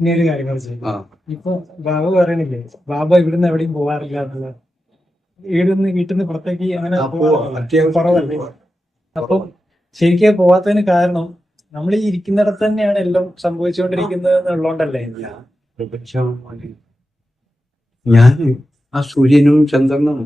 ഇനി കാര്യങ്ങൾ ആ. ഇപ്പൊ ബാബ പറയണില്ലേ ബാബ ഇവിടുന്ന് എവിടെയും പോവാറില്ല എന്നുള്ളത് ഇവിടുന്ന് വീട്ടിൽ നിന്ന് പുറത്തേക്ക് അങ്ങനെ കുറവല്ലേ. അപ്പൊ ശരിക്കും പോവാത്തതിന് കാരണം നമ്മൾ ഈ ഇരിക്കുന്നിടത്ത് തന്നെയാണ് എല്ലാം സംഭവിച്ചുകൊണ്ടിരിക്കുന്നത് എന്നുള്ളതുകൊണ്ടല്ലേ ഞാൻ ആ സൂര്യനും ചന്ദ്രനും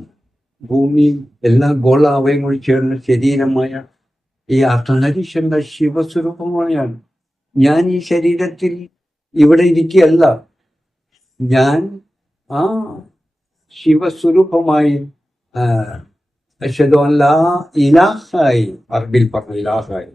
ഭൂമിയും എല്ലാ ഗോളാവയും കൂടി ചേർന്ന ശരീരമായ ഈ അർദ്ധനരീശ്വരന്റെ ശിവസ്വരൂപമാണ് ഞാൻ ഈ ശരീരത്തിൽ ഇവിടെ ഇരിക്കുകയല്ല. ഞാൻ ആ ശിവസ്വരൂപമായി ഇലാഹായി അറബിൽ പറഞ്ഞു ഇലാഹായി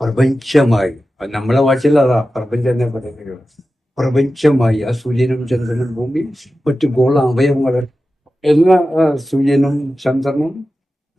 പ്രപഞ്ചമായി. നമ്മളെ ഭാഷയിൽ അതാ പ്രപഞ്ചം തന്നെ പറയുന്നത്. പ്രപഞ്ചമായി. ആ സൂര്യനും ചന്ദ്രനും ഭൂമിയും മറ്റു ഗോള അവയവങ്ങൾ. എല്ലാ സൂര്യനും ചന്ദ്രനും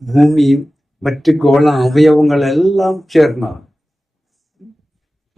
ഭൂമിയും മറ്റ് ഗോള അവയവങ്ങളെല്ലാം ചേർന്ന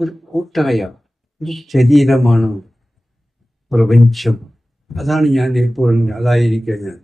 ഒരു കൂട്ടായ ശരീരമാണ് പ്രപഞ്ചം. അതാണ് ഞാൻ എപ്പോഴും അതായിരിക്കുക ഞാൻ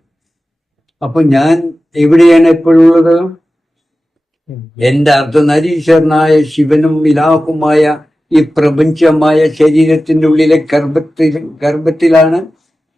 അപ്പൊ ഞാൻ എവിടെയാണ് എപ്പോഴുള്ളത് എന്റെ അർദ്ധനരീശ്വരനായ ശിവനും വിലാഹുമായ ഈ പ്രപഞ്ചമായ ശരീരത്തിന്റെ ഉള്ളിലെ ഗർഭത്തിൽ ഗർഭത്തിലാണ്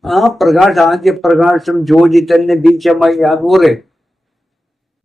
ആ പ്രകാശം ആദ്യ പ്രകാശം ജ്യോതി തന്നെ ബീജമായി അകൂറെ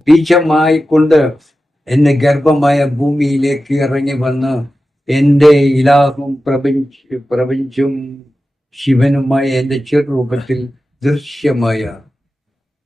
ബീജമായി കൊണ്ട് എന്നെ ഗർഭമായ ഭൂമിയിലേക്ക് ഇറങ്ങി വന്ന് എന്റെ ഇലാഹും പ്രപഞ്ച പ്രപഞ്ചും ശിവനുമായ എന്റെ ചെറുരൂപത്തിൽ ദൃശ്യമായ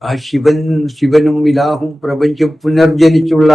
ആ ശിവൻ ശിവനും ഇലാഹും പ്രപഞ്ചം പുനർജനിച്ചുള്ള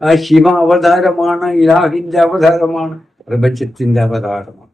ആ ശിവ അവതാരമാണ് ഇലാഹിന്റെ അവതാരമാണ് പ്രപഞ്ചത്തിന്റെ അവതാരമാണ്.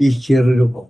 ഈ ചെറുരൂപം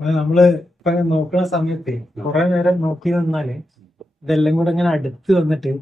നമ്മൾ ഇപ്പൊ നോക്കുന്ന സമയത്ത് കുറെ നേരം നോക്കി നിന്നാൽ ഇതെല്ലാം കൂടെ ഇങ്ങനെ അടുത്ത് വന്നിട്ട്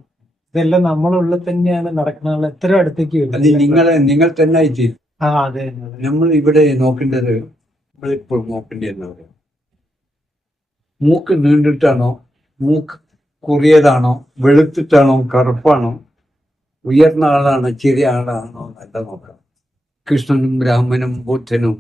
ഇതെല്ലാം നമ്മളുള്ളിൽ തന്നെയാണ് നടക്കുന്നത് എത്ര അടുത്തേക്ക് അത് നിങ്ങളെ നിങ്ങൾ തന്നെ ആയിട്ട്. ആ അതെ. നമ്മൾ ഇവിടെ നോക്കേണ്ടത് നമ്മളിപ്പോൾ നോക്കേണ്ടത് മൂക്ക് നീണ്ടിട്ടാണോ? മൂക്ക് കുറിയതാണോ? വെളുത്തിട്ടാണോ? കറുപ്പാണോ? ഉയർന്ന ആളാണോ? ചെറിയ ആളാണോ? അല്ല നോക്കാം കൃഷ്ണനും രാമനും ബുദ്ധനും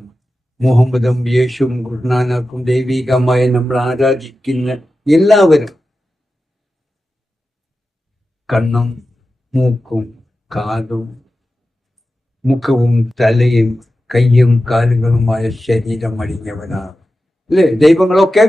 മുഹമ്മദും യേശുവും ഗുരുനാനക്കും ദൈവികമായി നമ്മൾ ആരാധിക്കുന്ന എല്ലാവരും കണ്ണും മൂക്കും കാതും മുഖവും തലയും കയ്യും കാലുകളുമായ ശരീരം അടിഞ്ഞവനാണ് അല്ലേ? ദൈവങ്ങളൊക്കെ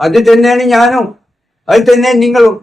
അത് തന്നെയാണ് ഞാനും. അത് തന്നെ നിങ്ങളും.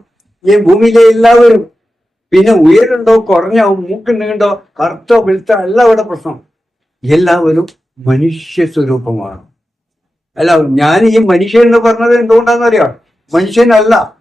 ഈ ഭൂമിയിലെ എല്ലാവരും. പിന്നെ ഉയരുണ്ടോ കുറഞ്ഞോ മൂക്ക് നീണ്ടോ കറുത്തോ വെളുത്തോ അല്ല അവിടെ പ്രശ്നം. എല്ലാവരും മനുഷ്യ സ്വരൂപമാണ്. അല്ല ഞാൻ ഈ മനുഷ്യൻ എന്ന് പറഞ്ഞത് എന്തുകൊണ്ടാണെന്ന് അറിയാം മനുഷ്യനല്ല.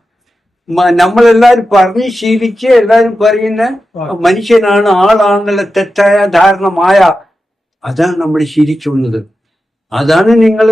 നമ്മളെല്ലാരും പറഞ്ഞ് ശീലിച്ച് എല്ലാരും പറയുന്ന മനുഷ്യനാണ് ആളാണെന്നുള്ള തെറ്റായ ധാരണ മായ അതാണ് നമ്മൾ ശീലിച്ചുള്ളത് അതാണ് നിങ്ങൾ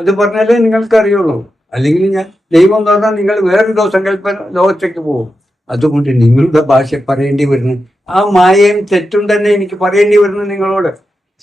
അത് പറഞ്ഞാലേ നിങ്ങൾക്ക് അറിയുള്ളൂ അല്ലെങ്കിൽ ഞാൻ ദൈവം എന്ന് പറഞ്ഞാൽ നിങ്ങൾ വേറൊരു സങ്കല്പ ലോകത്തേക്ക് പോകും. അതുകൊണ്ട് നിങ്ങളുടെ ഭാഷ പറയേണ്ടി വരുന്നു ആ മായയും തെറ്റും തന്നെ എനിക്ക് പറയേണ്ടി വരുന്നു നിങ്ങളോട്.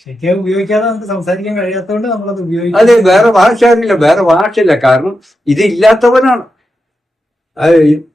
ശരിക്കും ഉപയോഗിക്കാതെ നമുക്ക് സംസാരിക്കാൻ കഴിയാത്തതുകൊണ്ട് നമ്മളത് ഉപയോഗിക്കും. അതെ വേറെ ഭാഷ അറിയില്ല വേറെ ഭാഷയില്ല. കാരണം ഇത് ഇല്ലാത്തവനാണ്. അത് ഈ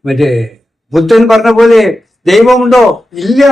മറ്റേ ബുദ്ധൻ പറഞ്ഞ പോലെ ദൈവമുണ്ടോ? ഇല്ല.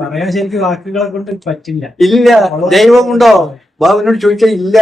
പറയാൻ ശരിക്കും വാക്കുകളെ കൊണ്ട് പറ്റില്ല. ഇല്ല. ദൈവമുണ്ടോ? ബാബുവിനോട് ചോദിച്ചാൽ ഇല്ല.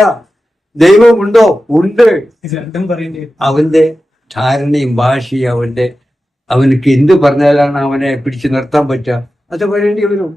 ദൈവമുണ്ടോ? ഉണ്ട്. രണ്ടും പറയേണ്ടി അവന്റെ ധാരണയും ഭാഷയും അവന്റെ അവനക്ക് എന്ത് പറഞ്ഞാലാണ് അവനെ പിടിച്ചു നിർത്താൻ പറ്റുക അത് പറയേണ്ടി വരും.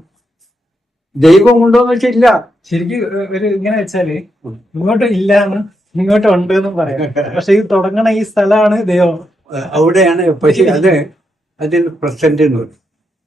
ദൈവമുണ്ടോ എന്ന് വെച്ചാൽ ഇല്ല. ശരിക്കും ഒരു ഇങ്ങനെ വെച്ചാൽ ഇങ്ങോട്ട് ഇല്ല ഇങ്ങോട്ട് ഉണ്ട് എന്നും പറയാം. പക്ഷെ ഇത് തുടങ്ങണ ഈ സ്ഥലമാണ് ദൈവം. അവിടെയാണ് പക്ഷെ അത് അതിന് പ്രസന്റ് എന്ന് പറയും.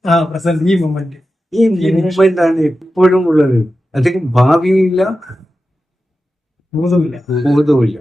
ആ പ്രസന്റ് ഈ മൊമെന്റ് ഈ മൂവ്മെന്റ് ആണ് എപ്പോഴും ഉള്ളത്. അതിന് ഭാവിയില്ല ബോധവുമില്ല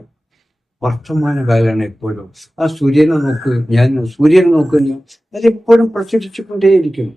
വർത്തമാന കാലാണ് എപ്പോഴും ആ സൂര്യനെ നോക്ക് ഞാൻ സൂര്യനെ നോക്കുന്നു അതെപ്പോഴും പ്രസരിച്ചുകൊണ്ടേയിരിക്കും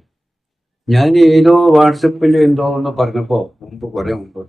ഞാൻ ഏതോ വാട്സപ്പിൽ എന്തോ എന്ന് പറഞ്ഞപ്പോ മുമ്പ് കുറെ മുമ്പ്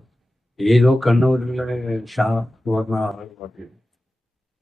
ഏതോ കണ്ണൂരിലെ ഷാ എന്ന് പറഞ്ഞ പറഞ്ഞു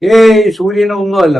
ഏയ് സൂര്യനൊന്നുമല്ല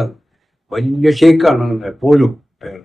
വലിയ ഷേക്കാണ് പോലും അയാൾ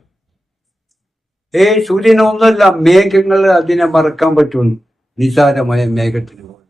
ഏയ് സൂര്യനൊന്നുമല്ല മേഘങ്ങൾ അതിനെ മറക്കാൻ പറ്റുമെന്ന് നിസാരമായ മേഘത്തിന് പോലും.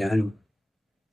ഞാനും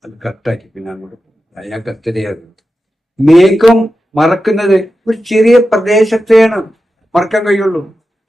അത് കട്ടാക്കി പിന്നെ അങ്ങോട്ട് പോകും ഞാൻ കത്തരയാകും മേഘം മറക്കുന്നത് ഒരു ചെറിയ പ്രദേശത്തെയാണ് മറക്കാൻ കഴിയുള്ളൂ.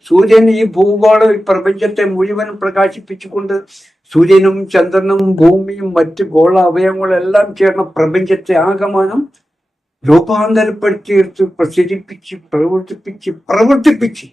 സൂര്യൻ ഈ ഭൂഗോള പ്രപഞ്ചത്തെ മുഴുവൻ പ്രകാശിപ്പിച്ചുകൊണ്ട് സൂര്യനും ചന്ദ്രനും ഭൂമിയും മറ്റ് ഗോള അവയവങ്ങളും എല്ലാം ചേർന്ന പ്രപഞ്ചത്തെ ആകമാനം രൂപാന്തരപ്പെടുത്തിയെടുത്ത് പ്രസരിപ്പിച്ച് പ്രവർത്തിപ്പിച്ച് പ്രവർത്തിപ്പിച്ച്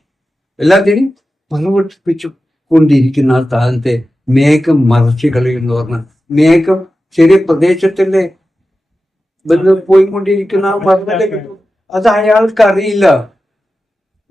എല്ലാത്തിനും പ്രവർത്തിപ്പിച്ചു കൊണ്ടിരിക്കുന്ന സ്ഥാനത്തെ മേഘം മറച്ചു കളയുന്നു പറഞ്ഞ. മേഘം ചെറിയ പ്രദേശത്തിന്റെ ബന്ധം പോയിക്കൊണ്ടിരിക്കുന്ന അത് അയാൾക്ക് അറിയില്ല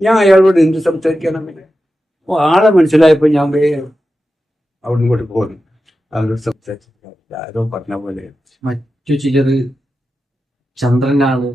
ഞാൻ അയാളോട് എന്ത് സംസാരിക്കണം പിന്നെ ഓ ആളെ മനസ്സിലായപ്പോൾ ഞാൻ വേഗം അവിടെ ഇങ്ങോട്ട് പോകുന്നു അവരോട് സംസാരിച്ചില്ല ആരോ പറഞ്ഞ പോലെ. മറ്റു ചിലർ ചന്ദ്രനാണ്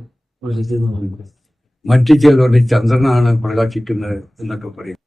മറ്റു ചിലരുടെ ചന്ദ്രനാണ് പ്രകാശിക്കുന്നത് എന്നൊക്കെ പറയും.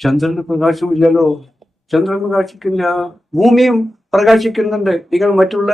ചന്ദ്രന് പ്രകാശമില്ലല്ലോ. ചന്ദ്രൻ പ്രകാശിക്കില്ല. ഭൂമിയും പ്രകാശിക്കുന്നുണ്ട്. നിങ്ങൾ മറ്റുള്ള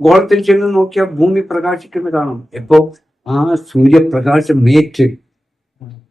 ഗോളത്തിൽ ചെന്ന് നോക്കിയാൽ ഭൂമി പ്രകാശിക്കുന്നത് കാണും. എപ്പോ? ആ സൂര്യപ്രകാശം മേറ്റ്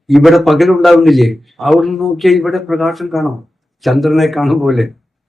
ഇവിടെ പകലുണ്ടാവുന്നില്ലേ? അവിടെ നോക്കിയാൽ ഇവിടെ പ്രകാശം കാണാം. ചന്ദ്രനെ കാണും പോലെ.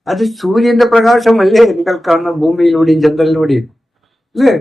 അത് സൂര്യന്റെ പ്രകാശമല്ലേ? നിങ്ങൾ കാണുന്ന ഭൂമിയിലൂടെയും ചന്ദ്രനിലൂടെയും. അല്ലേ?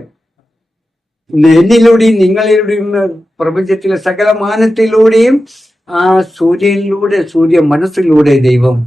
എന്നിലൂടെയും നിങ്ങളിലൂടെയും പ്രപഞ്ചത്തിലെ സകല മാനത്തിലൂടെയും ആ സൂര്യനിലൂടെ സൂര്യ മനസ്സിലൂടെ ദൈവം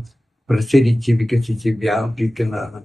പ്രസരിച്ച് വികസിച്ച് വ്യാപിക്കുന്നതാണ്.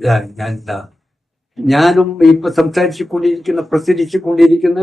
ഞാൻ എന്താ ഞാനും ഇപ്പൊ സംസാരിച്ചു കൊണ്ടിരിക്കുന്ന പ്രസരിച്ചു കൊണ്ടിരിക്കുന്ന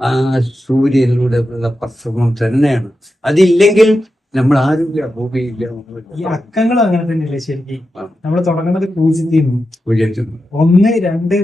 ആ സൂര്യനിലൂടെ ഉള്ള പ്രസവം തന്നെയാണ്. അതില്ലെങ്കിൽ നമ്മൾ ആരും ഭൂമിയില്ല ഈ ഒന്നുമില്ല അങ്ങനെ തന്നെയല്ലേ ശരിക്കും? നമ്മൾ തുടങ്ങുന്നത് പൂജ്യത്തിൽ നിന്ന്. ഒന്ന് രണ്ട്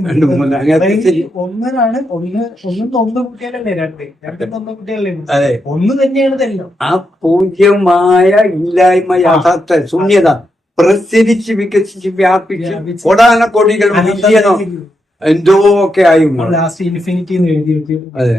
ഒന്നിനാണ് ഒന്ന് ഒന്നും ഒന്ന് കുട്ടികളല്ലേ രണ്ട്? രണ്ടും ഒന്ന് കുട്ടികളല്ലേ അതെ. ഒന്ന് തന്നെയാണ് ഇതെല്ലാം ആ പൂജ്യമായ ഇല്ലായ്മ യാഥാർത്ഥ ശൂന്യത പ്രസരിച്ച് വികസിച്ച് വ്യാപിച്ച് കൊടാന കൊടികൾ എന്തോ ഒക്കെ ആയി ലാസ്റ്റ് ഇൻഫിനിറ്റി എന്ന് എഴുതി അതെ.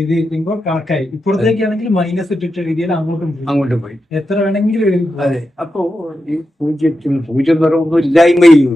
ഇത് എഴുതുമ്പോ കണക്കായി ഇപ്പുറത്തേക്കാണെങ്കിൽ മൈനസ് ഇട്ടിട്ട് എഴുതിയാൽ അങ്ങോട്ടും അങ്ങോട്ട് പോയി. എത്ര വേണമെങ്കിലും എഴുതി അതെ. അപ്പോ ഈ പൂജ്യത്തിൽ പൂജ്യം എന്ന് ഇല്ലായ്മയും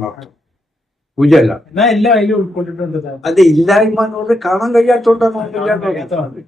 പൂജ്യമല്ല. എന്നാ എല്ലാം അതിലും ഉൾക്കൊണ്ടിട്ടുണ്ട് അതെ ഇല്ലായ്മ കാണാൻ കഴിയാത്തോണ്ടാണ്.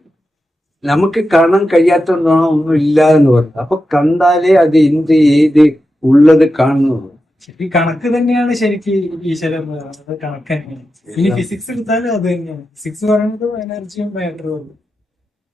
നമുക്ക് കാണാൻ കഴിയാത്തോണ്ടാണ് ഒന്നും ഇല്ല എന്ന് പറഞ്ഞത്? അപ്പൊ കണ്ടാലേ അത് എന്ത് ഏത് ഉള്ളത് കാണുന്നുള്ളൂ. ശരി കണക്ക് തന്നെയാണ് ശരിക്ക് ഈശ്വരൻ അത് കണക്ക് തന്നെയാണ്. ഇനി ഫിസിക്സ് എടുത്താലും അത് തന്നെയാണ്. ഫിസിക്സ് പറയുന്നത് എനർജിയും മാറ്ററും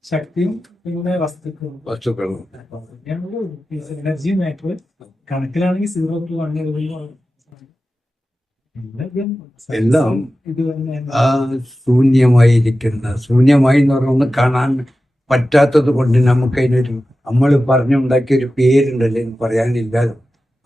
ശക്തിയും പിന്നെ വസ്തുക്കളും. വസ്തുക്കളും. എനർജി മാറ്റർ കണക്കിലാണെങ്കിൽ സീറോ ടു വൺ എല്ലാം ആ ശൂന്യമായിരിക്കുന്ന ശൂന്യമായി എന്ന് പറഞ്ഞാൽ ഒന്ന് കാണാൻ പറ്റാത്തത് കൊണ്ട് നമുക്ക് അതിനൊരു നമ്മൾ പറഞ്ഞുണ്ടാക്കിയ ഒരു പേരുണ്ടല്ലേ എന്ന് പറയാനില്ലാതെ.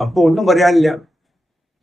അപ്പൊ ഒന്നും പറയാനില്ല.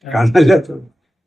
കാണാനില്ലാത്തത്.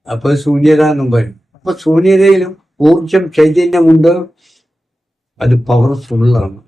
അപ്പൊ ശൂന്യത എന്നും പറയും അപ്പൊ ശൂന്യതയിലും ഊർജം ചൈതന്യമുണ്ട്. അത് പവർഫുള്ളാണ്.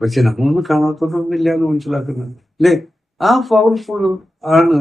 പക്ഷെ നമ്മളൊന്നും കാണാത്തതൊന്നുമില്ല എന്ന് മനസ്സിലാക്കുന്നത്. അല്ലേ? ആ പവർഫുൾ ആണ്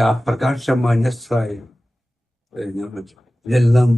ആ പ്രകാശ മനസ്സായ. ഇതെല്ലാം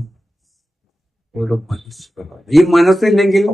ഒരു മനസ്സ് ഈ മനസ്സില്ലെങ്കിൽ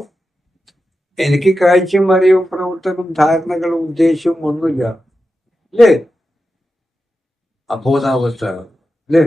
എനിക്ക് കാഴ്ചയും അറിവും പ്രവർത്തനവും ധാരണകളും ഉദ്ദേശവും ഒന്നുമില്ല. അല്ലേ? അബോധാവസ്ഥ അല്ലേ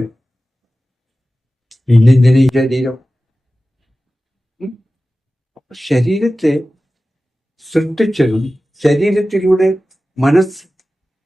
പിന്നെന്തിനാ ഈ ശരീരം? ശരീരത്തെ സൃഷ്ടിച്ചതും ശരീരത്തിലൂടെ മനസ്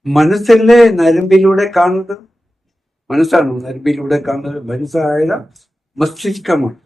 മനസ്സല്ലേ നരമ്പിലൂടെ കാണുന്നത് മനസ്സാണ് നരമ്പിലൂടെ കാണുന്നത് മനസ്സായ മസ്തിഷ്കമാണ്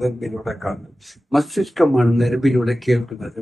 നരമ്പിലൂടെ കാണുന്നത്. മസ്തിഷ്കമാണ് നരമ്പിലൂടെ കേൾക്കുന്നത്.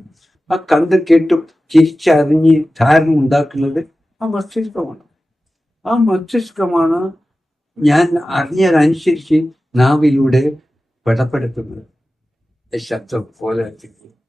ആ കണ്ട് കേട്ടും തിരിച്ചറിഞ്ഞ് ധാരണ ഉണ്ടാക്കുന്നത് ആ മസ്തിഷ്കമാണ്. ആ മസ്തിഷ്കമാണ് ഞാൻ അറിഞ്ഞതനുസരിച്ച് നാവിലൂടെ പെടപ്പെടുത്തുന്നത് ശബ്ദം പോലെ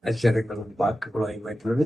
അക്ഷരങ്ങളും വാക്കുകളുമായി വരുന്നത്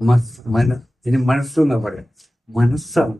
മസ് മന ഇതിന് മനസ്സെന്ന് പറയാം. മനസ്സാണ്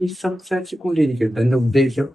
ഈ സംസാരിച്ചു കൊണ്ടിരിക്കുന്നത് എന്റെ ഉദ്ദേശം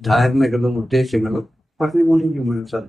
ധാരണകളും ഉദ്ദേശങ്ങളും പറഞ്ഞുകൊണ്ടിരിക്കും മനസ്സാണ്.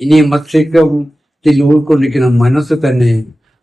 ഇനി മസ്തിഷ്കത്തിൽ ഉൾക്കൊണ്ടിരിക്കുന്ന മനസ്സ് തന്നെ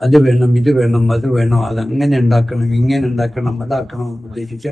അത് വേണം ഇത് വേണം അത് വേണം അത് അങ്ങനെ ഉണ്ടാക്കണം ഇങ്ങനെ ഉണ്ടാക്കണം അതാക്കണം എന്ന് ഉദ്ദേശിച്ച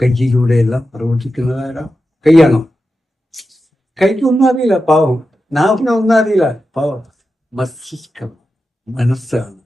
കൈയിലൂടെ പ്രവർത്തിക്കുന്നതാരാ കൈയാണോ കൈക്ക് ഒന്നും അറിയില്ല പാവം. നാവിന് ഒന്നും അറിയില്ല പാവം. മസ്തിഷ്കം മനസ്സാണ്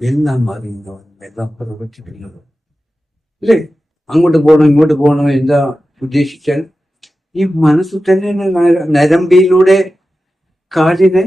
എല്ലാം അറിയുന്നവൻ എല്ലാം പ്രവർത്തിക്കുന്നത് അല്ലേ? അങ്ങോട്ട് പോകണം ഇങ്ങോട്ട് പോകണം എന്താ ഉദ്ദേശിച്ചാൽ ഈ മനസ്സ് തന്നെ നര- നരമ്പിയിലൂടെ കാലിനെ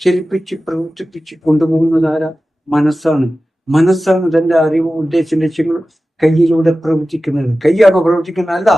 ചലിപ്പിച്ച് പ്രവർത്തിപ്പിച്ച് കൊണ്ടുപോകുന്നത് മനസ്സാണ്. മനസ്സാണ് തന്റെ അറിവും ഉദ്ദേശ ലക്ഷ്യങ്ങളും കയ്യിലൂടെ പ്രവർത്തിക്കുന്നത്. കൈയാണോ പ്രവർത്തിക്കുന്നത്? അല്ല.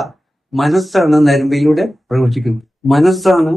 മനസ്സാണ് നരമ്പിലൂടെ പ്രവർത്തിക്കുന്നത്. മനസ്സാണ്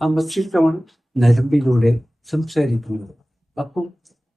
ആ മസ്തിഷ്കമാണ് നരമ്പിലൂടെ സംസാരിക്കുന്നത്. അപ്പം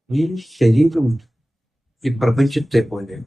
ഈ ശരീരം ഈ പ്രപഞ്ചത്തെ പോലെ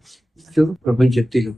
പ്രപഞ്ചത്തിലും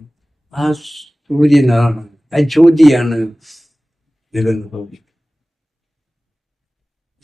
ആ സൂര്യനാണ് ആ ജ്യോതിയാണ് നിലനിൽക്കുന്നത്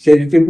ശരീരത്തിൽ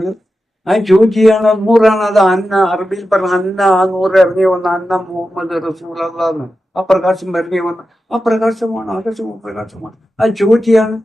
ആ ചോദിക്കുകയാണ് നൂറാണ് അത് അന്ന അറബിയിൽ പറഞ്ഞ അന്ന ആ നൂറ് ഇറങ്ങി വന്ന അന്ന മുഹമ്മദ് റസൂൽ അള്ളാന്ന് ആ പ്രകാശം ഇറങ്ങി വന്ന ആ പ്രകാശമാണ് ആകാശവും പ്രകാശമാണ്. ആ ചോദിച്ചാണ്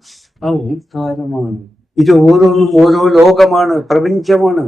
ആ ഓംകാരമാണ്. ഇത് ഓരോന്നും ഓരോ ലോകമാണ് പ്രപഞ്ചമാണ്.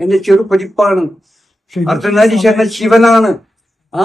എന്റെ ചെറു പതിപ്പാണ് അർദ്ധനാരീശ്വരൻ ശിവനാണ്. ആ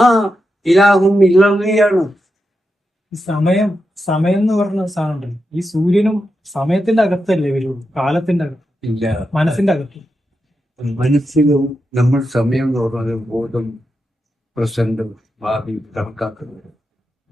ഇലാഹും ഇല്ലയാണ് ഈ സമയം സമയം എന്ന് പറഞ്ഞ സാധനം ഈ സൂര്യനും സമയത്തിന്റെ അകത്തല്ലേ വരുള്ളൂ കാലത്തിന്റെ അകത്ത്. ഇല്ല. മനസ്സിന്റെ അകത്ത്. മനസ്സിലും നമ്മൾ സമയം എന്ന് പറഞ്ഞാൽ ബോധം പ്രസന്റ് ഭാവി കണക്കാക്കുന്നത്.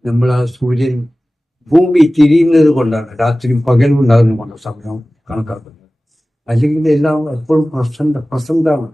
നമ്മൾ ആ സൂര്യൻ ഭൂമി തിരിയുന്നത് കൊണ്ടാണ്. രാത്രിയും പകലും ഉണ്ടാകുന്നത് കൊണ്ട് സമയം കണക്കാക്കുന്നത്. അല്ലെങ്കിൽ എല്ലാം എപ്പോഴും പ്രസന്റ് പ്രസന്റാണ്.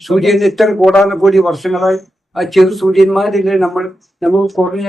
സൂര്യൻ ഇത്ര എത്ര കോടി വർഷങ്ങളായി ആ ചെറു സൂര്യന്മാരില്ല നമ്മൾ? നമുക്ക് കുറഞ്ഞ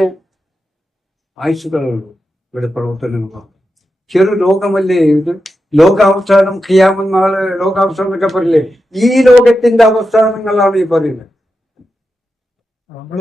ആയുസുകളുള്ളൂ ഇവിടെ പ്രവർത്തനങ്ങളാണ് ചെറു ലോകമല്ലേ ഇത്? ലോകാവസാനം ക്രിയാമെന്നാൾ ലോകാവസാനം എന്നൊക്കെ പറയില്ലേ? ഈ ലോകത്തിന്റെ അവസാനങ്ങളാണ് ഈ പറയുന്നത്. നമ്മൾ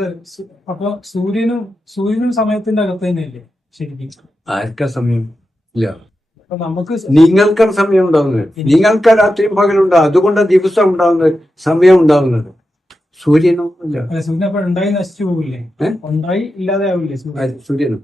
അപ്പൊ സൂര്യനും സൂര്യനും സമയത്തിന്റെ അകത്ത് തന്നെയല്ലേ ശരിക്കും? ആർക്കാ സമയം? ഇല്ല. അപ്പൊ നമുക്ക് നിങ്ങൾക്കാണ് സമയം ഉണ്ടാവുന്നത്. നിങ്ങൾക്ക് രാത്രിയും പകലുണ്ടാവും അതുകൊണ്ട് ദിവസം ഉണ്ടാവുന്നത് സമയം ഉണ്ടാവുന്നത്. സൂര്യനോ? ഇല്ല. സൂര്യൻ അപ്പൊ ഉണ്ടായി നശിച്ചു പോകില്ലേ ഉണ്ടായി ഇല്ലാതെ ആവില്ലേ സൂര്യൻ? സൂര്യനും.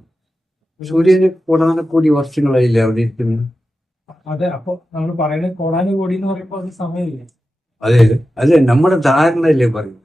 സൂര്യന് കൂടാതെ കൂടി വർഷങ്ങളായില്ലേ അവിടെ ഇരിക്കുന്നത്? അതെ അപ്പൊ നമ്മൾ പറയുന്നത് കോടാനു കോടി എന്ന് പറയുമ്പോ അത് സമയമില്ലേ? അതെ അതെ. നമ്മുടെ ധാരണയല്ലേ പറയുന്നത്?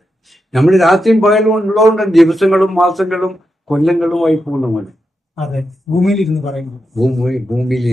നമ്മൾ രാത്രിയും പകലും ഉള്ളതുകൊണ്ട് ദിവസങ്ങളും മാസങ്ങളും കൊല്ലങ്ങളുമായി പോകുന്നതാണ് അതെ ഭൂമിയിലിരുന്ന് പറയുന്നത്. ഭൂമി ഭൂമിയിൽ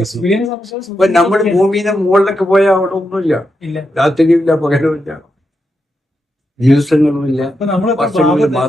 നമ്മൾ ഭൂമിയുടെ മുകളിലൊക്കെ പോയാൽ അവിടെ ഒന്നുമില്ല. ഇല്ല. രാത്രിയില്ല പകലുമില്ല ദിവസങ്ങളുമില്ല.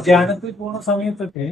ധ്യാനത്തിൽ പോണ സമയത്തൊക്കെ.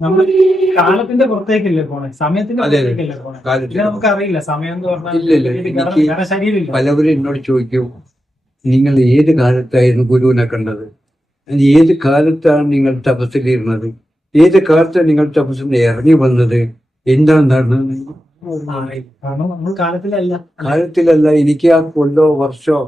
നമ്മൾ കാലത്തിന്റെ പുറത്തേക്കല്ലേ പോണേ? സമയത്തിന്റെ. പുറത്തേക്കല്ലേ പോണേ? നമുക്ക് അറിയില്ല സമയം എന്ന് പറഞ്ഞാൽ ശരീരമില്ല. പലവരും എന്നോട് ചോദിക്കും നിങ്ങൾ ഏത് കാലത്തായിരുന്നു ഗുരുവിനെ കണ്ടത്? ഏത് കാലത്താണ് നിങ്ങൾ തപസ്സിലിരുന്നത്? ഏത് കാലത്താണ് നിങ്ങൾ തപസ്സിൽ ഇറങ്ങി വന്നത്? എന്താണ് നടന്നത് കാലത്തിലല്ല. കാലത്തിലല്ല എനിക്ക് ആ കൊല്ലോ വർഷോ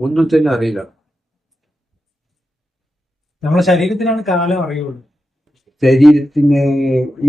ഒന്നും തന്നെ അറിയില്ല. നമ്മളെ ശരീരത്തിനാണ് കാലം അറിയുള്ളൂ. ശരീരത്തിന്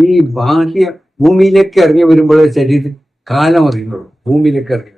ഈ ബാഹ്യ ഭൂമിയിലേക്ക് ഇറങ്ങി വരുമ്പോൾ ശരീരം കാലം അറിയുന്നുള്ളൂ. ഭൂമിയിലേക്ക് ഇറങ്ങി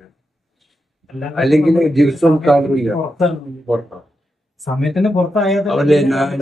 അല്ലെങ്കിൽ ദിവസവും കാലവും ഇല്ല. പുറത്താണ്. സമയത്തിന്റെ പുറത്തായത് അവരെ ഞാൻ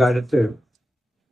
കാലത്ത്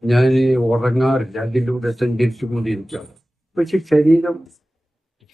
ഞാൻ ഉറങ്ങാറില്ല. അതിലൂടെ സഞ്ചരിച്ചു കൊണ്ടിരിക്കുകയാണ് പക്ഷെ ശരീരം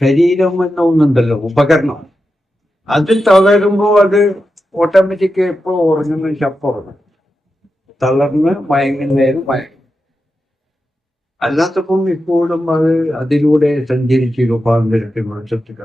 ശരീരം എന്ന ഒന്നുണ്ടല്ലോ ഉപകരണം. അത് തളരുമ്പോ അത് ഓട്ടോമാറ്റിക് എപ്പോ ഉറങ്ങുന്ന ശപ്പം ഉറങ്ങും തളർന്ന് മയങ്ങുന്നതിന് മയങ്ങും. അല്ലാത്തപ്പം ഇപ്പോഴും അത് അതിലൂടെ സഞ്ചരിച്ച് രൂപാന്തരത്തിൽ വെളിച്ചത്തിൽ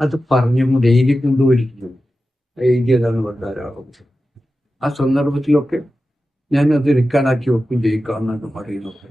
അത് പറഞ്ഞു എഴുതി കൊണ്ടുപോയിരിക്കുന്നു. എഴുതിയതാണ് ധാരാളം ആ സന്ദർഭത്തിലൊക്കെ ഞാൻ അത് റിക്കാർഡാക്കി വെക്കും ജയിക്കാമെന്നൊക്കെ പറയുന്നത്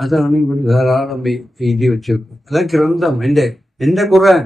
അതാണ് ഇവിടെ ധാരാളം എഴുതി വെച്ചേക്കും അതാ ഗ്രന്ഥം. എന്റെ എന്റെ ഖുർആൻ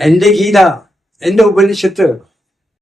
എന്റെ ഗീത എന്റെ ഉപനിഷത്ത്.